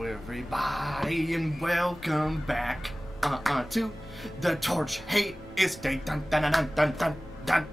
everybody, and welcome back uh, uh, to the Torchless Estate. Dun, dun, dun, dun, dun, dun.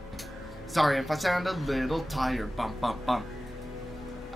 Sorry if I sound a little tired. Bum, bum, bum.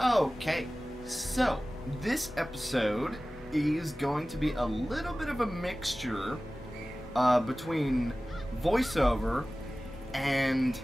Okay, so this episode is going to be a little bit of a mixture uh, between voiceover and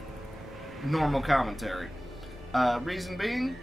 normal commentary. Uh, reason being,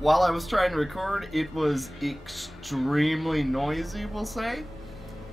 while I was trying to record, it was extremely noisy, we'll say.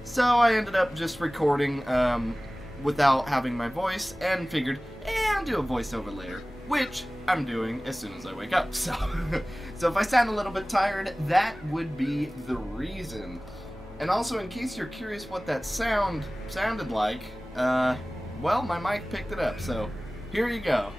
So I ended up just recording um, without having my voice and figured, eh, I'll do a voiceover later. Which I'm doing as soon as I wake up. So, so if I sound a little bit tired, that would be the reason. And also, in case you're curious what that sound sounded like, uh, well, my mic picked it up. So here you go.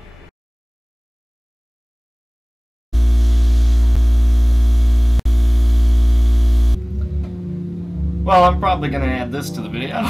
Well, I'm probably gonna add this to the video.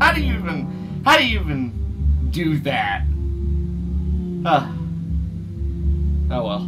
how do you even, how do you even do that? Huh. Oh well.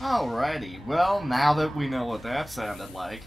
Alrighty, well, now that we know what that sounded like,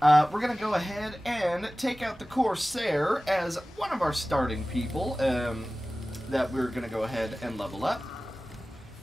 uh, we're gonna go ahead and take out the Corsair as one of our starting people um, that we're gonna go ahead and level up.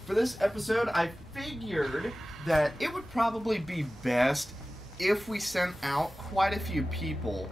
For this episode, I figured that it would probably be best if we sent out quite a few people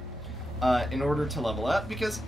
uh, in order to level up because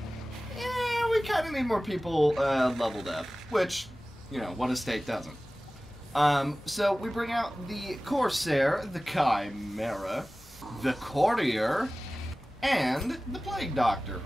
yeah, we kind of need more people uh, leveled up, which, you know, what estate doesn't. Um, so we bring out the Corsair, the Chimera, the Courtier, and the Plague Doctor.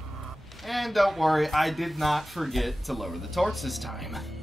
And don't worry, I did not forget to lower the torch this time.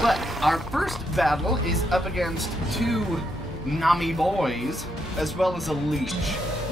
But our first battle is up against two Nami boys, as well as a leech.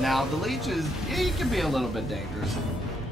Now, the leech is, he can be a little bit dangerous.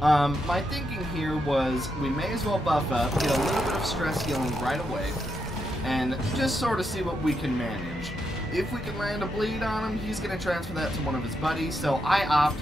Um, my thinking here was we may as well buff up, get a little bit of stress healing right away, and just sort of see what we can manage. If we can land a bleed on him, he's going to transfer that to one of his buddies, so I opt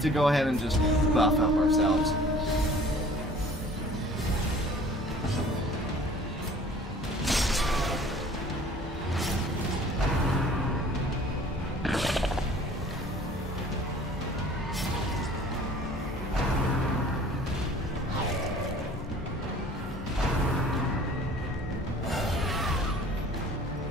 to go ahead and just buff up ourselves.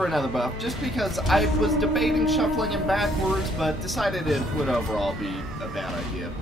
For another buff, just because I was debating shuffling him backwards, but decided it would overall be a bad idea.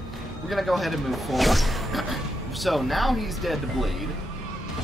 We're to go ahead and move forward. so now he's dead to bleed.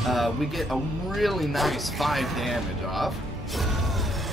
Uh, we get a really nice 5 damage off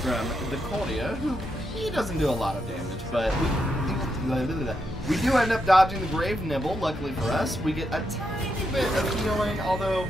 from the Courtier, who he doesn't do a lot of damage, but we, we do end up dodging the Grave Nibble, luckily for us. We get a tiny bit of healing, although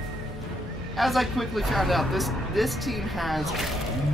as I quickly found out, this this team has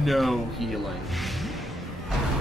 no healing.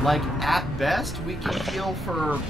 Like, at best, we can heal for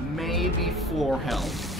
maybe 4 health.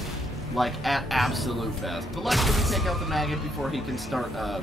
Like, at absolute best. But luckily we take out the maggot before he can start uh,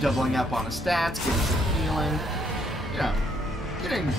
doubling up on his stats, getting some healing. You know, getting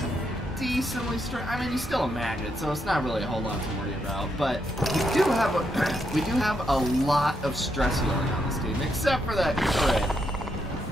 decently strong. I mean, he's still a maggot, so it's not really a whole lot to worry about. But we do have a we do have a lot of stress healing on this team, except for that crit,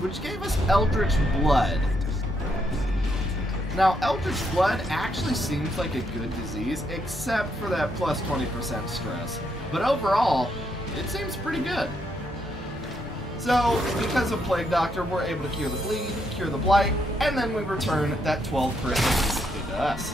which gave us Eldritch Blood. Now, Eldritch Blood actually seems like a good disease, except for that plus 20% stress. But overall, it seems pretty good. So, because of Plague Doctor, we're able to cure the bleed, cure the blight, and then we return that 12 crit to us.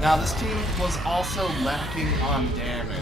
Now, this team was also lacking on damage.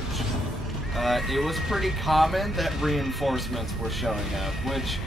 Uh, it was pretty common that reinforcements were showing up, which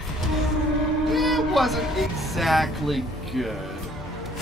yeah, wasn't exactly good.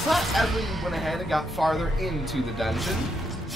But as we went ahead and got farther into the dungeon,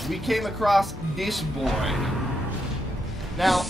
we came across this boy. Now,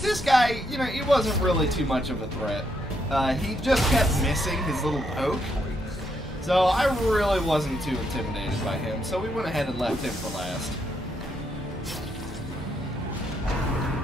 this guy, you know, he wasn't really too much of a threat. Uh, he just kept missing his little poke. So I really wasn't too intimidated by him, so we went ahead and left him for last.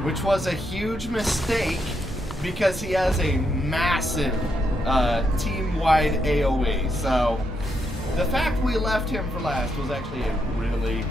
Which was a huge mistake because he has a massive uh, team-wide AoE, so The fact we left him for last was actually a really,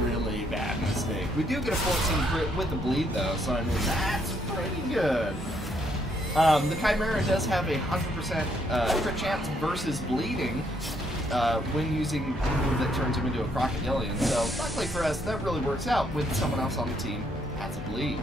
really bad mistake. We do get a 14 crit with the bleed though, so I mean that's pretty good. Um, the Chimera does have a 100% uh, crit chance versus bleeding uh, when using the move that turns him into a crocodilian. So luckily for us, that really works out with someone else on the team has a bleed.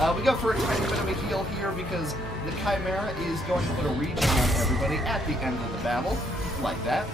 Uh, we go for a tiny bit of a heal here because the Chimera is going to put a regen on everybody at the end of the battle, like that.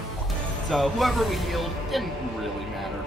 So whoever we healed didn't really matter.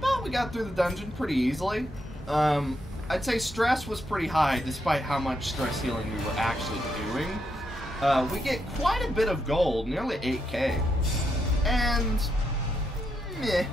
But we got through the dungeon pretty easily. Um, I'd say stress was pretty high despite how much stress healing we were actually doing. Uh, we get quite a bit of gold, nearly 8k. And, meh.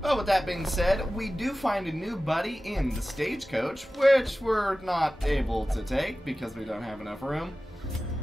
But with that being said, we do find a new buddy in the stagecoach, which we're not able to take because we don't have enough room.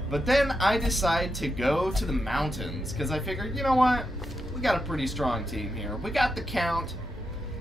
But then I decide to go to the mountains, because I figured, you know what? We got a pretty strong team here. We got the Count,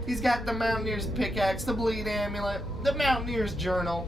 He's got the Mountaineer's Pickaxe, the Bleed Amulet, the Mountaineer's Journal,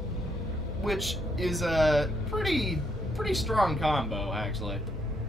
which is a pretty, pretty strong combo, actually.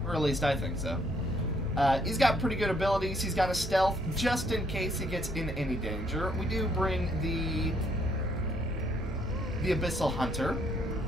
Or at least I think so. Uh, he's got pretty good abilities. He's got a stealth just in case he gets in any danger. We do bring the the Abyssal Hunter,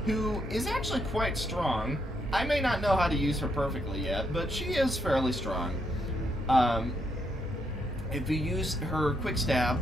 who is actually quite strong. I may not know how to use her perfectly yet, but she is fairly strong. Um, if you use her quick stab,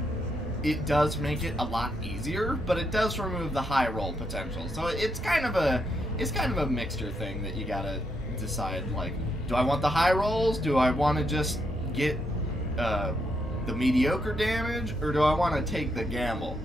it does make it a lot easier, but it does remove the high roll potential. So it's kind of a it's kind of a mixture thing that you gotta decide. Like, do I want the high rolls? Do I want to just get uh, the mediocre damage, or do I want to take the gamble?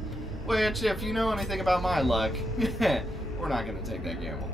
Which, if you know anything about my luck, we're not gonna take that gamble.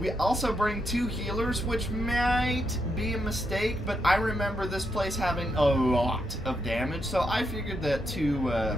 We also bring two healers, which might be a mistake, but I remember this place having a lot of damage, so I figured that two, uh,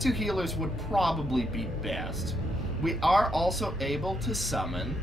two healers would probably be best. We are also able to summon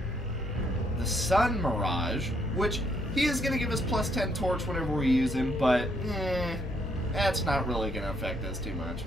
the Sun Mirage, which he is going to give us plus 10 torch whenever we use him, but eh, that's not really going to affect us too much.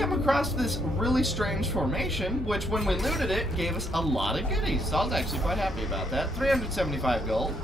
Come across this really strange formation, which when we looted it, gave us a lot of goodies. So I was actually quite happy about that. 375 gold.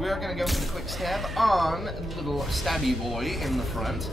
We are going to go for the quick stab on little stabby boy in the front.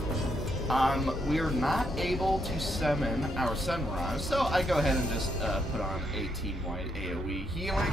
Um, we are not able to summon our Sun Mirage, so I go ahead and just uh, put on a team-wide AoE healing.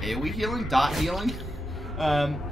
AoE healing? Dot healing? Um,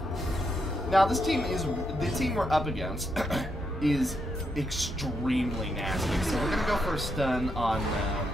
now, this team is, the team we're up against is extremely nasty, so we're going to go for a stun on um,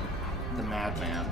the Madman.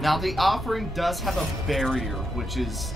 Now, the offering does have a barrier, which is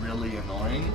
really annoying,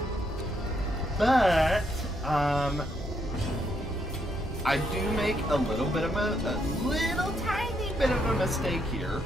but um, I do make a little bit of a, a little tiny bit of a mistake here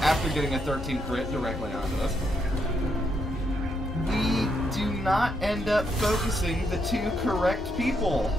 after getting a 13 crit directly onto us. We do not end up focusing the two correct people.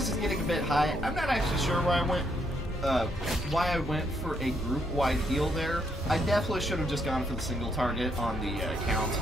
Stress is getting a bit high. I'm not actually sure why I went uh, why I went for a group-wide heal there. I definitely should have just gone for the single target on the uh, count.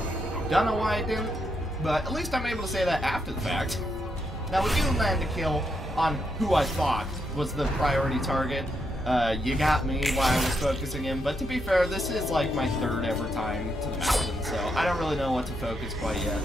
Don't know why I didn't, but at least I'm able to say that after the fact. Now, we do land a kill on who I thought was the priority target. Uh, you got me while I was focusing him, but to be fair, this is like my third ever time to the mountain, so I don't really know what to focus quite yet.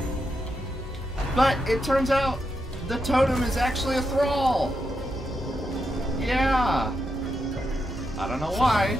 But it turns out the totem is actually a thrall. Yeah. I don't know why.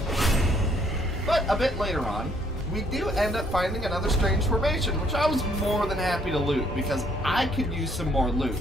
But a bit later on, we do end up finding another strange formation, which I was more than happy to loot because I could use some more loot.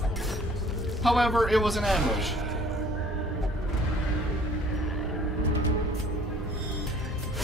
However, it was an ambush.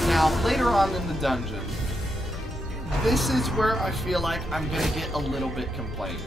Now, later on in the dungeon, this is where I feel like I'm going to get a little bit complaining.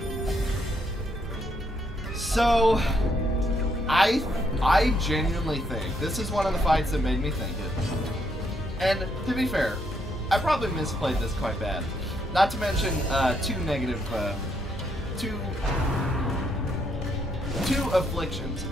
So, I I genuinely think this is one of the fights that made me think it. And to be fair, I probably misplayed this quite bad. Not to mention uh, two negative, uh, two, two afflictions.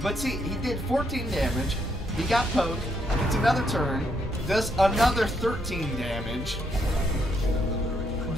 But see, he did 14 damage. He got poked. It's another turn. Does another 13 damage.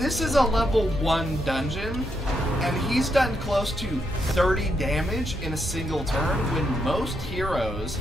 This is a level 1 dungeon, and he's done close to 30 damage in a single turn when most heroes,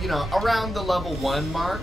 you know, around the level 1 mark,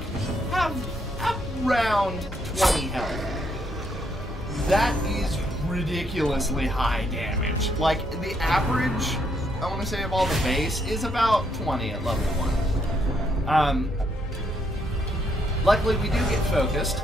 have around 20 health. That is ridiculously high damage. Like, the average, I want to say, of all the base is about 20 at level 1. Um, luckily, we do get focused,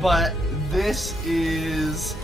but this is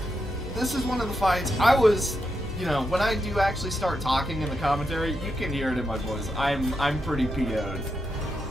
this is one of the fights. I was you know when I do actually start talking in the commentary you can hear it in my voice. I'm I'm pretty PO'd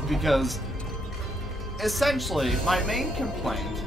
because essentially my main complaint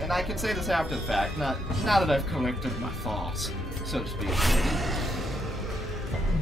and I can say this after the fact not now that I've collected my thoughts so to speak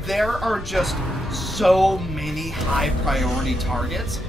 there are just so many high priority targets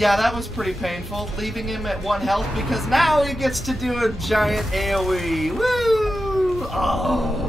Yeah, that was pretty painful, leaving him at one health because now he gets to do a giant AoE. Woo! Oh.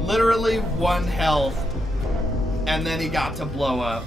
Literally one health, and then he got to blow up.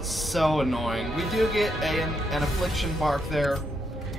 So annoying. We do get a, an, an affliction bark there.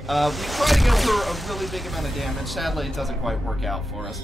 Uh, we try to go for a really big amount of damage. Sadly, it doesn't quite work out for us.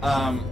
Um,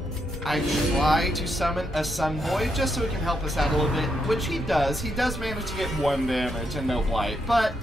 I try to summon a Sun Boy just so he can help us out a little bit, which he does. He does manage to get one damage and no blight, but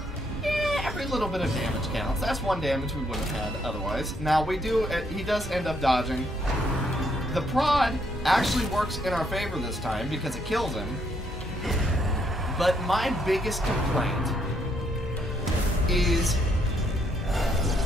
every little bit of damage counts. That's one damage we wouldn't have had otherwise. Now, we do, uh, he does end up dodging. The prod actually works in our favor this time because it kills him. But my biggest complaint is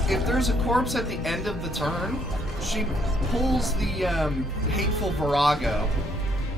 if there's a corpse at the end of the turn, she pulls the um, Hateful Virago,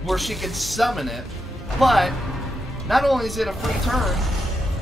where she can summon it, but not only is it a free turn,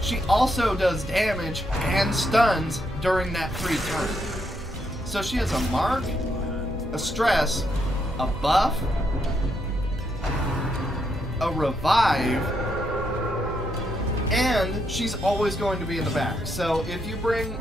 she also does damage and stuns during that free turn. So she has a mark, a stress, a buff, a revive, and she's always going to be in the back. So if you bring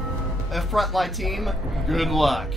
a frontline team, good luck.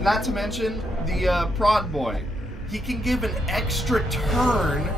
Not to mention the uh, prod boy. He can give an extra turn.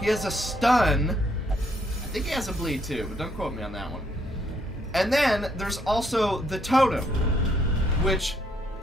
He has a stun. I think he has a bleed too, but don't quote me on that one. And then there's also the totem, which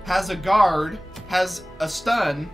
has a guard, has a stun,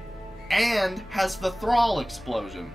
and has the thrall explosion.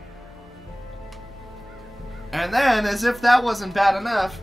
And then, as if that wasn't bad enough,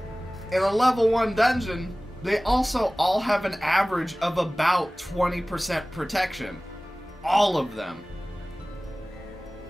in a level 1 dungeon, they also all have an average of about 20% protection. All of them.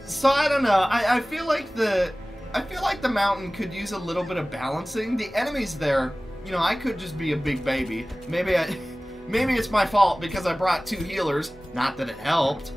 So I don't know. I, I feel like the I feel like the mountain could use a little bit of balancing. The enemies there, you know, I could just be a big baby. Maybe I maybe it's my fault because I brought two healers. Not that it helped.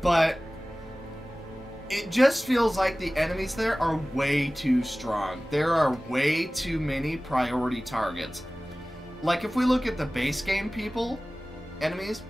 But it just feels like the enemies there are way too strong. There are way too many priority targets. Like, if we look at the base game people, enemies,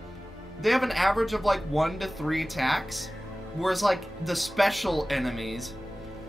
they have an average of like one to three attacks, whereas like the special enemies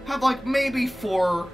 have like maybe four,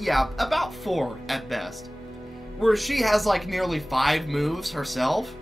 yeah, about four at best. Where she has like nearly five moves herself,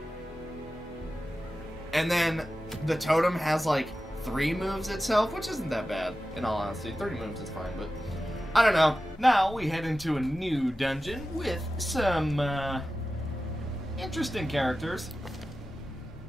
and then the totem has like three moves itself, which isn't that bad, in all honesty. 30 moves is fine, but I don't know. Now we head into a new dungeon with some uh, interesting characters.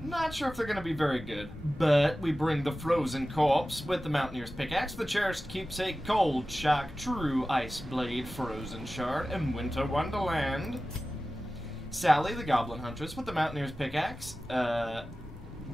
Not sure if they're going to be very good, but we bring the Frozen Corpse with the Mountaineer's Pickaxe, the cherished keepsake Cold Shock, True Ice Blade, Frozen Shard, and Winter Wonderland. Sally, the Goblin Huntress, with the Mountaineer's Pickaxe, uh,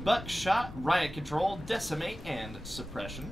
Buckshot, Riot Control, Decimate, and Suppression.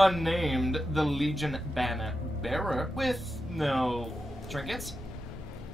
Unnamed, the Legion Banner Bearer, with no trinkets.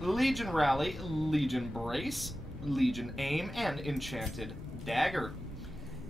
Legion Rally, Legion Brace, Legion Aim, and Enchanted Dagger.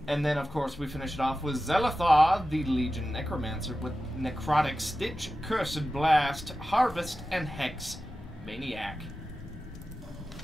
And then, of course, we finish it off with Zelathar, the Legion Necromancer, with Necrotic Stitch, Cursed Blast, Harvest, and Hex Maniac.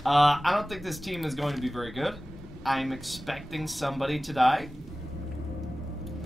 Uh, I don't think this team is going to be very good. I'm expecting somebody to die.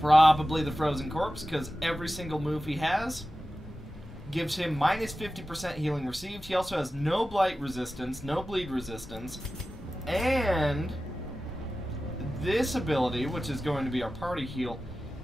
Probably the Frozen Corpse, because every single move he has gives him minus 50% healing received. He also has no blight resistance, no bleed resistance, and this ability, which is going to be our party heal,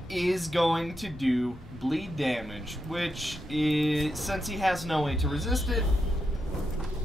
is going to do bleed damage, which is, since he has no way to resist it,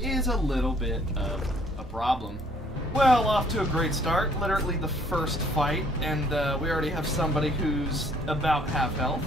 is a little bit of a problem. Well, off to a great start. Literally the first fight, and uh, we already have somebody who's about half health.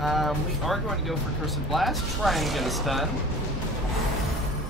Um, we are going to go for Cursed Blast, try and get a stun.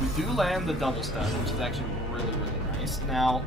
We do land the double stun, which is actually really, really nice. Now,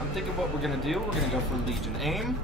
I'm thinking what we're going to do. We're going to go for Legion Aim.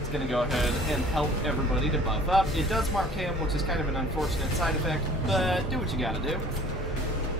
It's going to go ahead and help everybody to buff up. It does mark him, which is kind of an unfortunate side effect, but do what you got to do.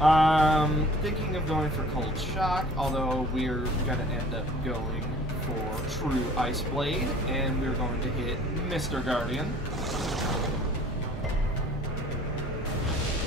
Um, thinking of going for Cold Shock, although we're going to end up going for True Ice Blade, and we're going to hit Mr. Guardian.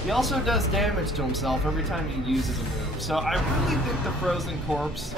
He also does damage to himself every time he uses a move, so I really think the Frozen Corpse,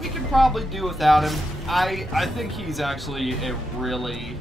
we could probably do without him. I, I think he's actually a really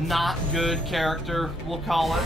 not good character, we'll call it.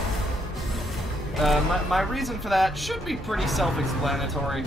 Uh, my, my reason for that should be pretty self-explanatory.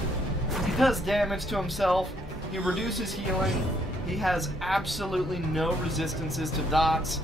He does damage to himself, he reduces healing, he has absolutely no resistances to dots.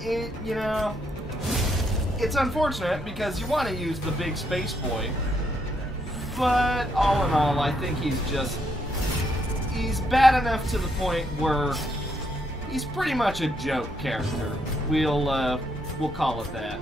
It, you know, it's unfortunate because you want to use the big space boy. But all in all, I think he's just... He's bad enough to the point where he's pretty much a joke character. We'll, uh, we'll call it that.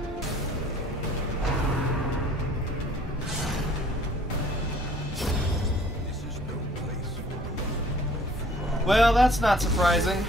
Well, that's not surprising.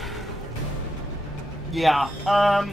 Yeah, um...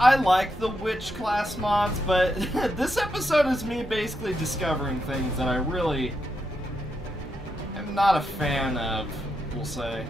I like the witch class mods, but this episode is me basically discovering things that I really am not a fan of, we'll say.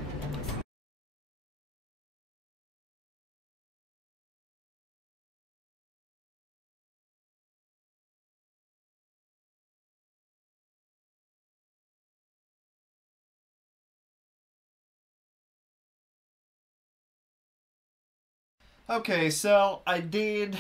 Okay, so I did.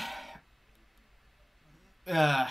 Uh,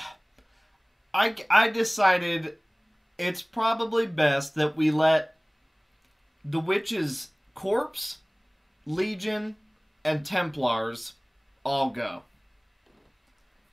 I I decided it's probably best that we let the witch's corpse, legion, and templars all go.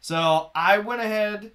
So I went ahead.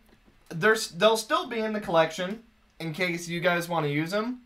There's they'll still be in the collection in case you guys want to use them.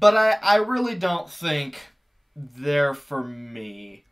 But I I really don't think they're for me.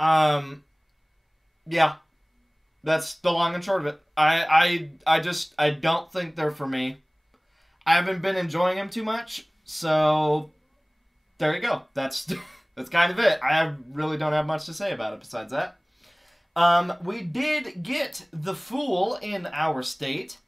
Um, yeah, that's the long and short of it. I, I, I just, I don't think they're for me. I haven't been enjoying them too much, so there you go. That's, that's kind of it. I really don't have much to say about it besides that. Um, we did get the Fool in our state.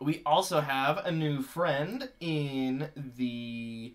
We also have a new friend in the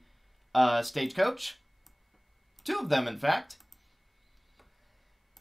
uh, stagecoach. Two of them, in fact.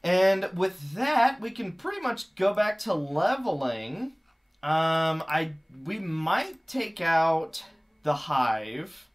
And with that, we can pretty much go back to leveling. Um, I we might take out the hive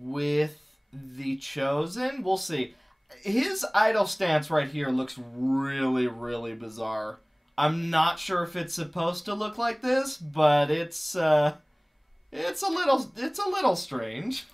with the chosen. We'll see. His idle stance right here looks really, really bizarre. I'm not sure if it's supposed to look like this, but it's uh, it's a little it's a little strange,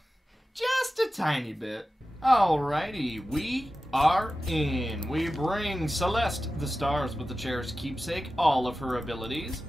just a tiny bit. Alrighty, we are in. We bring Celeste the stars with the chair's keepsake, all of her abilities.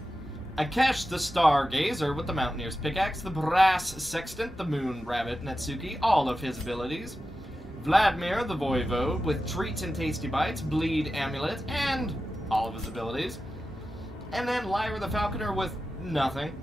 Catch the Stargazer with the Mountaineer's Pickaxe, the Brass Sextant, the Moon Rabbit Netsuke, all of his abilities. Vladimir the Voivode with Treats and Tasty Bites, Bleed Amulet, and all of his abilities. And then Lyra the Falconer with nothing.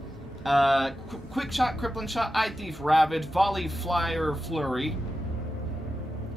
Uh, Qu Quick Shot, Crippling Shot, Eye Thief, Ravage, Volley, Flyer, Flurry.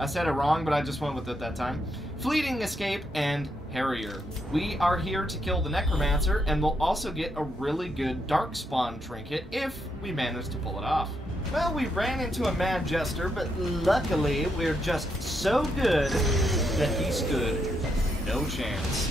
I said it wrong, but I just went with it that time. Fleeting Escape, and Harrier. We are here to kill the Necromancer, and we'll also get a really good Darkspawn trinket if we manage to pull it off. Well, we ran into a Mad Jester, but luckily we're just so good that he stood no chance.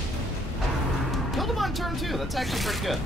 Killed him on turn two. That's actually pretty good.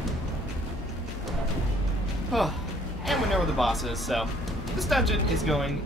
And we know where the boss is, so this dungeon is going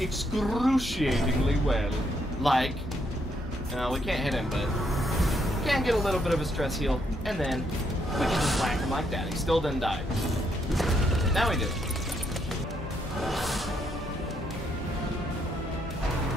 excruciatingly well. Like, no, we can't hit him, but can get a little bit of a stress heal, and then we can just whack him like that. He still didn't die. Now we do.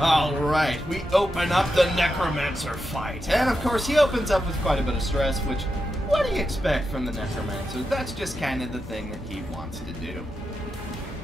Alright, we open up the Necromancer fight. And of course, he opens up with quite a bit of stress, which, what do you expect from the Necromancer? That's just kind of the thing that he wants to do.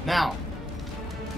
Now,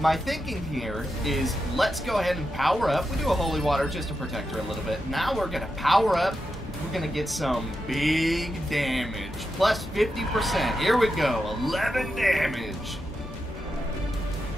my thinking here is let's go ahead and power up. We do a Holy Water just to protect her a little bit. Now we're going to power up. We're going to get some big damage. Plus 50%. Here we go. 11 damage.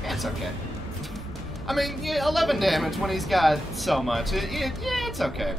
That's okay. I mean, yeah, 11 damage when he's got so much. It, it, yeah, it's okay.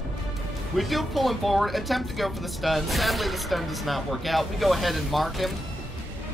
We do pull him forward, attempt to go for the stun. Sadly, the stun does not work out. We go ahead and mark him.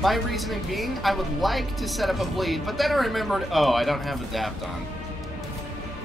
My reasoning being, I would like to set up a bleed, but then I remembered, oh, I don't have Adapt on.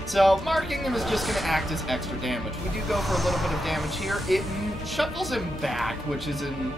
So, marking him is just going to act as extra damage. We do go for a little bit of damage here. It shuffles him back, which is an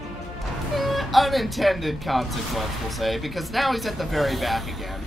eh, unintended consequence, we'll say, because now he's at the very back again.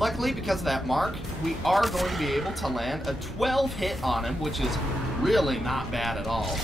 Luckily, because of that mark, we are going to be able to land a 12 hit on him, which is really not bad at all.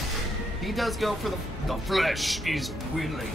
He does go for the, the flesh is willing,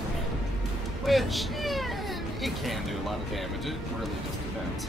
which, eh, it can do a lot of damage. It really just depends.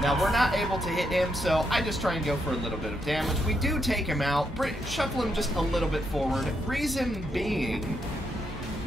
Now, we're not able to hit him, so I just try and go for a little bit of damage. We do take him out, shuffle him just a little bit forward. Reason being,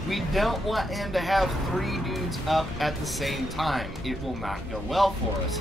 we don't want him to have three dudes up at the same time. It will not go well for us.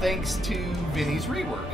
Thanks to Vinny's rework.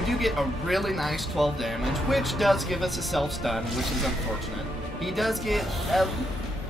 We do get a really nice 12 damage, which does give us a self-stun, which is unfortunate. He does get a,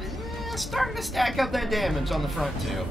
eh, starting to stack up that damage on the front, too.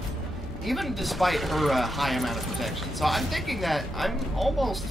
Even despite her uh, high amount of protection. So I'm thinking that, I'm almost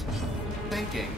thinking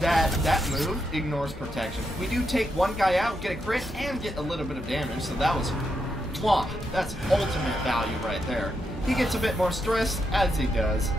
that that move ignores protection. We do take one guy out, get a crit, and get a little bit of damage, so that was, mwah, that's ultimate value right there. He gets a bit more stress, as he does.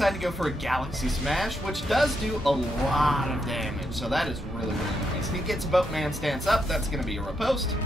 Decide to go for a Galaxy Smash, which does do a lot of damage, so that is really, really nice. He gets Boatman stance up, that's going to be a riposte.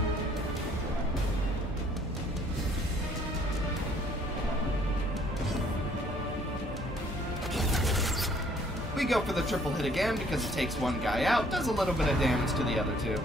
We go for the triple hit again because it takes one guy out, does a little bit of damage to the other two.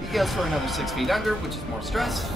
He goes for another six feet under, which is more stress.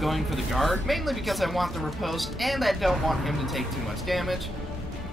Going for the guard, mainly because I want the riposte and I don't want him to take too much damage.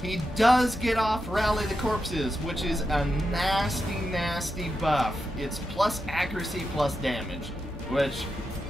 He does get off Rally the Corpses, which is a nasty, nasty buff. It's plus accuracy plus damage which,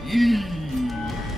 yee,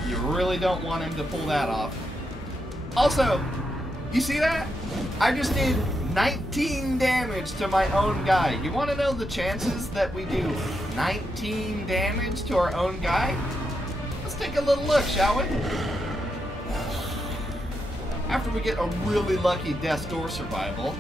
you really don't want him to pull that off. Also, you see that? I just did 19 damage to my own guy. You want to know the chances that we do 19 damage to our own guy? Take a little look, shall we? After we get a really lucky death Door survival.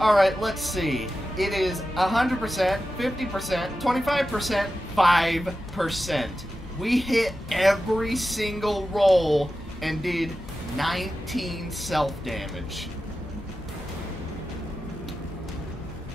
Alright, let's see. It is 100%, 50%, 25%, 5%. We hit every single roll and did 19 self-damage.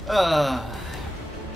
Uh,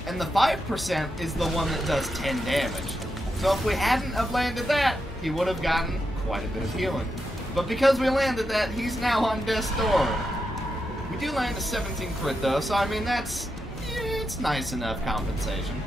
and the 5% is the one that does 10 damage. So if we hadn't have landed that, he would have gotten quite a bit of healing. But because we landed that, he's now on death's door. We do land a 17 crit though, so I mean that's it's nice enough compensation.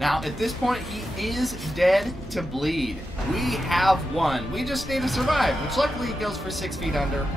Now, at this point, he is dead to bleed. We have won. We just need to survive, which luckily goes for six feet under.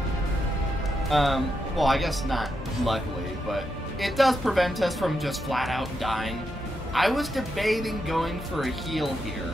Um, well, I guess not luckily, but it does prevent us from just flat out dying. I was debating going for a heal here,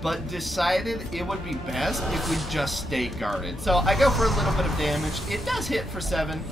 but decided it would be best if we just stay guarded. So I go for a little bit of damage. It does hit for seven,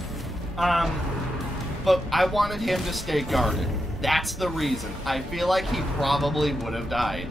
um, but I wanted him to stay guarded. That's the reason. I feel like he probably would have died.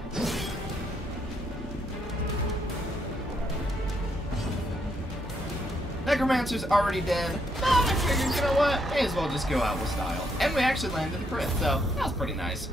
Necromancer's already dead. Oh, I figured, you know what? May as well just go out with style. And we actually landed the crit, so that was pretty nice.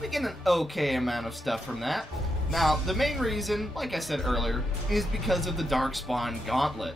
we get an okay amount of stuff from that. Now, the main reason, like I said earlier, is because of the Darkspawn Gauntlet.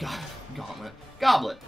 God, Gauntlet. Goblet.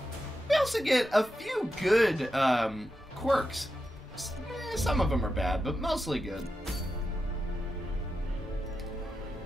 We also get a few good um, quirks. Eh, some of them are bad, but mostly good.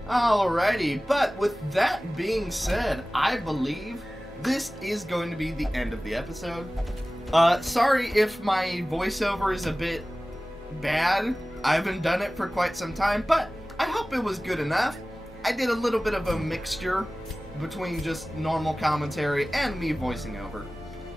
Alrighty, but with that being said, I believe this is going to be the end of the episode. Uh, sorry if my voiceover is a bit bad. I haven't done it for quite some time, but I hope it was good enough. I did a little bit of a mixture between just normal commentary and me voicing over.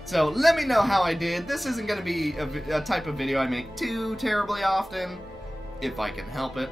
So let me know how I did. This isn't going to be a, a, type of video I make too terribly often, if I can help it.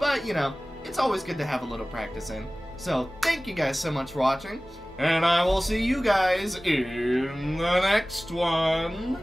But, you know, it's always good to have a little practice in. So thank you guys so much for watching, and I will see you guys in the next one.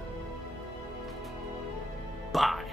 Bye.